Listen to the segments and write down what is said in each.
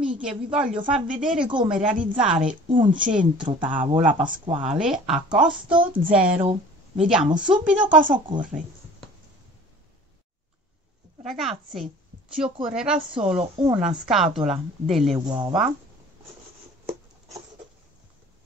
Amiche, vi voglio far vedere come realizzare un centro tavola pasquale a costo zero. Vediamo subito cosa occorre. Ragazzi, ci occorrerà solo una scatola delle uova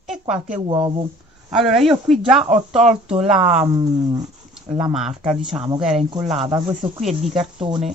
e qualche uovo. Allora, io qui già ho tolto la, mm, la marca, diciamo, che era incollata. Questo qui è di cartone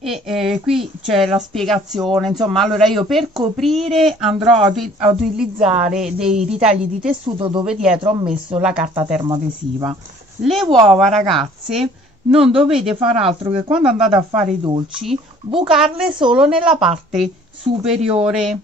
e eh, qui c'è la spiegazione insomma allora io per coprire andrò a, a, utilizzare dei ritagli di tessuto dove dietro ho messo la carta termoadesiva. Le uova ragazze non dovete far altro che quando andate a fare i dolci bucarle solo nella parte superiore.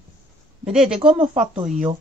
Vedete come ho fatto io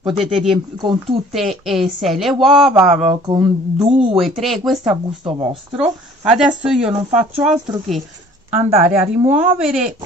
potete riempire con tutte e sei le uova con due tre questo a gusto vostro. Adesso io non faccio altro che andare a rimuovere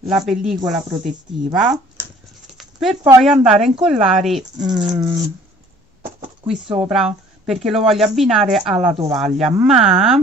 la pellicola protettiva per poi andare a incollare mm, qui sopra perché lo voglio abbinare alla tovaglia. Ma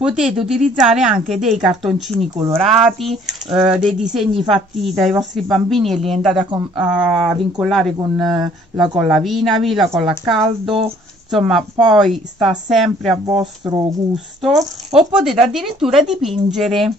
potete utilizzare anche dei cartoncini colorati eh, dei disegni fatti dai vostri bambini e li andate a, ad incollare con eh, la colla vinavi la colla a caldo. Insomma poi sta sempre a vostro gusto. O potete addirittura dipingere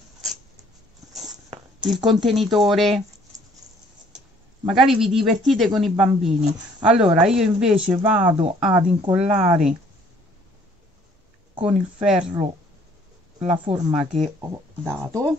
il contenitore. Magari vi divertite con i bambini. Allora io invece vado ad incollare con il ferro la forma che ho dato.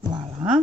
Voilà.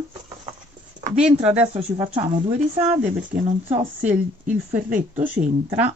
Dentro adesso ci facciamo due risate perché non so se il, il ferretto c'entra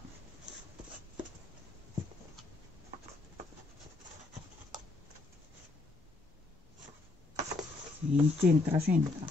c'entra c'entra.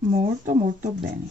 Molto molto bene.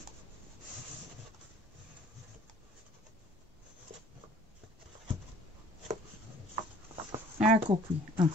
Ecco qui. Ah.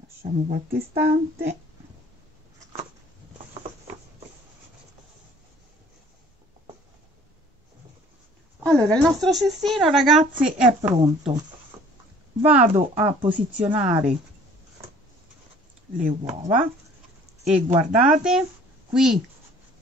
lasciamo qualche istante allora il nostro cestino ragazzi è pronto. Vado a posizionare le uova e guardate qui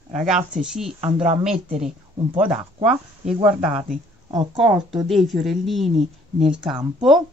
ragazzi ci andrò a mettere un po d'acqua e guardate ho colto dei fiorellini nel campo.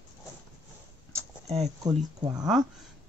Eccoli qua.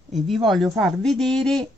E vi voglio far vedere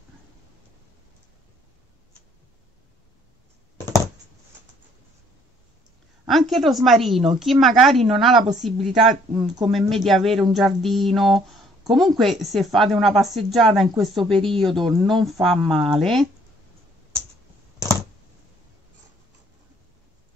anche il rosmarino chi magari non ha la possibilità mh, come me di avere un giardino comunque se fate una passeggiata in questo periodo non fa male.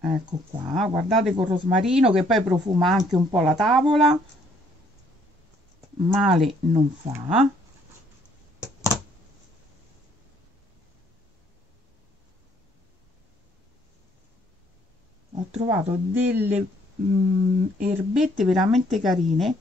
Ecco qua guardate col rosmarino che poi profuma anche un po la tavola. Male non fa ho trovato delle mh, mm, erbette veramente carine.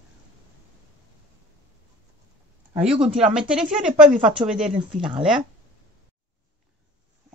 Allora, io continuo a mettere fiori e poi vi faccio vedere il finale eh.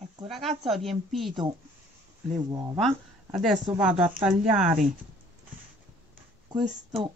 ecco ragazzi ho riempito le uova. Adesso vado a tagliare questo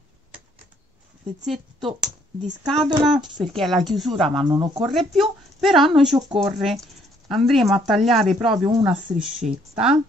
pezzetto di scatola perché è la chiusura ma non occorre più però a noi ci occorre. Andremo a tagliare proprio una striscetta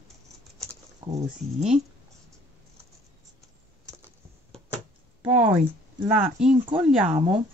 così. Poi la incolliamo.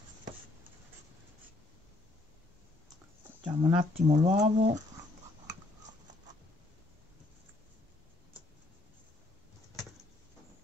Facciamo un attimo l'uovo.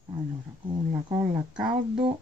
Allora con la colla a caldo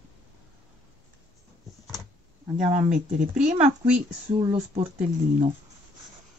andiamo a mettere prima qui sullo sportellino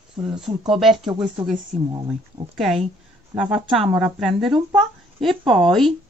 sul, sul coperchio questo che si muove ok la facciamo rapprendere un po' e poi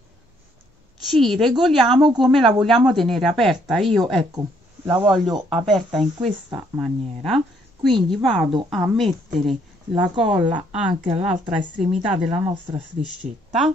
ci regoliamo come la vogliamo tenere aperta. Io ecco la voglio aperta in questa maniera quindi vado a mettere la colla anche all'altra estremità della nostra striscetta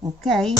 ok?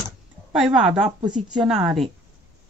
Poi vado a posizionare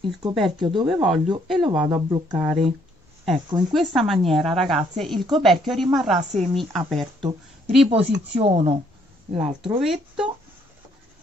il coperchio dove voglio e lo vado a bloccare. Ecco in questa maniera ragazze il coperchio rimarrà semi aperto riposiziono l'altro vetto.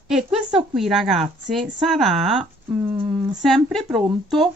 E questo qui ragazze sarà mh, mm, sempre pronto.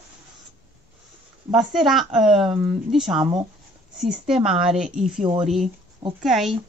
Basterà ehm, diciamo sistemare i fiori ok?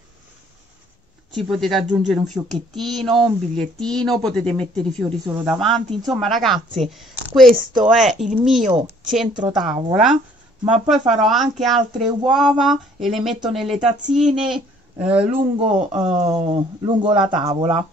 Ci potete aggiungere un fiocchettino un bigliettino potete mettere i fiori solo davanti. Insomma ragazze questo è il mio centro tavola ma poi farò anche altre uova e le metto nelle tazzine eh, lungo, eh, lungo la tavola.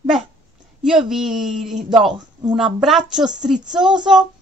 Beh io vi do un abbraccio strizzoso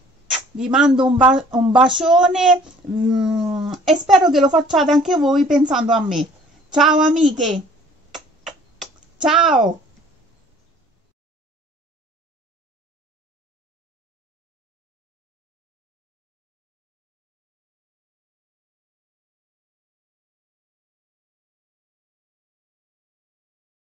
vi mando un, ba un bacione mm, e spero che lo facciate anche voi pensando a me. Ciao amiche! Ciao